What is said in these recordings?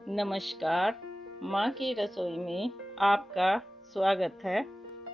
नमस्कार, माँ की रसोई में आपका स्वागत है।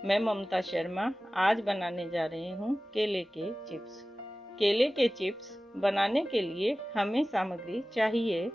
मैं ममता शर्मा आज बनाने जा रही हूँ केले के चिप्स। केले के चिप्स बनाने के लिए हमें सामग्री चाहिए।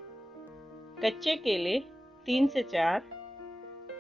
कच्चे केले तीन से चार,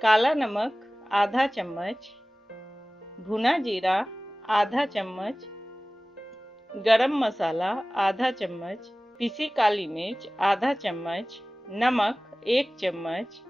काला नमक आधा चम्मच, भुना जीरा आधा चम्मच, गरम मसाला आधा चम्मच, पिसी काली मिर्च आधा चम्मच नमक एक चम्मच,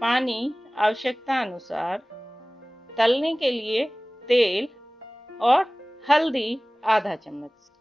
पानी आवश्यकता अनुसार तलने के लिए तेल और हल्दी आधा चम्मच।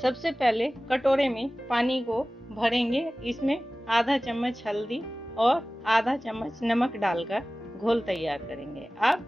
सबसे पहले कटोरे में पानी को भरेंगे। इसमें आधा चम्मच हल्दी और आधा चम्मच नमक डालकर घोल तैयार करेंगे। अब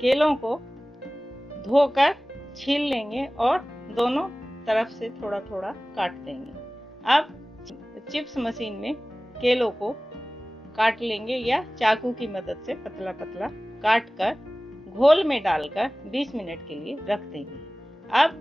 केलों को धोकर छील लेंगे और दोनों तरफ़ से थोड़ा थोड़ा काट देंगे। अब चिप्स मशीन में केलों को काट लेंगे या चाकू की मदद से पतला पतला काट कर घोल में डालकर 20 मिनट के लिए रख देंगे। अब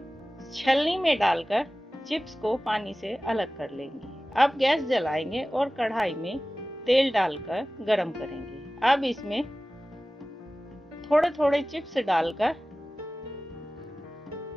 छलनी में डालकर चिप्स को पानी से अलग कर लेंगे। अब गैस जलाएँगे और कढ़ाई में तेल डालकर गरम करेंगे। अब इसमें थोड़े थोड़े चिप्स डालकर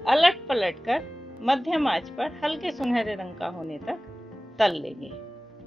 अलट पलट कर मध्यम आँच पर हल्के सुनहरे रंग का होने तक तल लेंगे।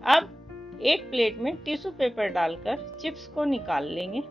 अब एक प्लेट में टिश्यू पेपर डालकर चिप्स को निकाल लेंगे।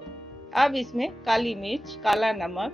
अब इसमें काली मिर्च, काला नमक,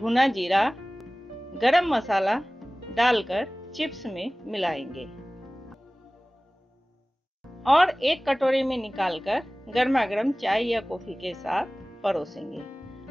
भुना जीरा, गरम मसाला डालकर चिप्स में मिलाएँगे। और एक कटोरे में निकालकर गर्मा गर्म चाय या कॉफ़ी के साथ परोसेंगे।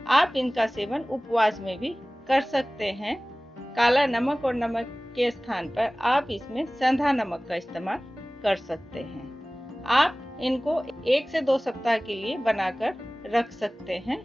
आप इनका सेवन उपवास में भी कर सकते हैं। काला नमक और नमक के स्थान पर आप इसमें संधा नमक का इस्तेमाल कर सकते हैं। आप इनको एक से दो सप्ताह के लिए बनाकर रख सकते हैं।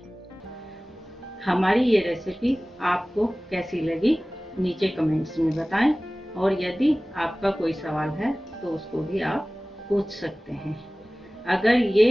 हमारी ये रेसिपी आपको कैसी लगी, नीचे कमेंट्स में बताएँ और यदि आपका कोई सवाल है तो उसको भी आप पूछ सकते हैं। अगर ये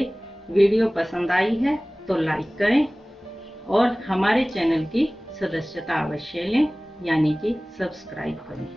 वीडियो पसंद आई है तो लाइक करें और हमारे चैनल की सदस्यता अवश्य लें। यानी कि सब्सक्राइब करें।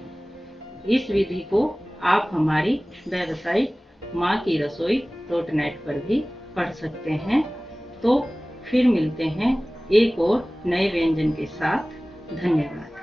इस विधि को आप हमारी वेबसाइट माँ की रसोई डॉट नेट पर भी पढ़ सकते हैं। तो फिर मिलते हैं एक और नए व्यंजन के साथ। धन्यवाद।